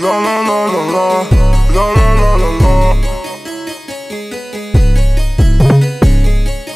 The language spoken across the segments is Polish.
No, no, no, no, no. No, no, no, no, no.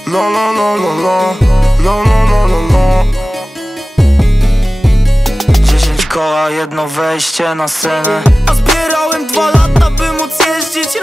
No, no, no, no, no. No, no, no, no, no. Dziesięć koła, jedno wejście na scenę. A zbierałem dwa lata, by móc jeździć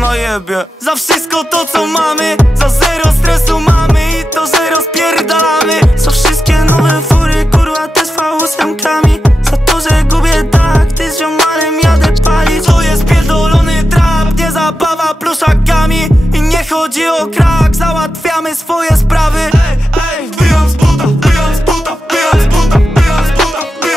najebie Za wszystko to co mamy, za zero stresu mamy I to, że rozpierdalamy Za wszystkie nowe fury, kurwa też V8-kami Za to, że gubię tak, ty z ziomalem jadę palić. To jest pierdolony trap, nie zabawa pluszakami. I nie chodzi o krak, załatwiamy swoje sprawy. Ej, ej, z buta, z buta, z buta,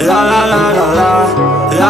La la la la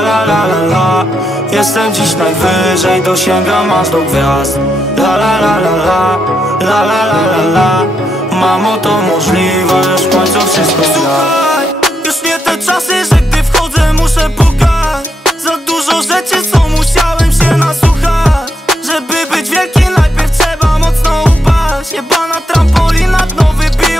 la, la la la. Jestem dziś najwyżej, dosięgam aż do gwiazd. La la la la la, la la la la la. Mamo to możliwe, lecz w końcu wszystko Słuchaj, już nie te czasy,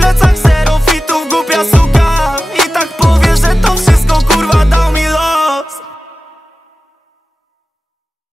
plecach se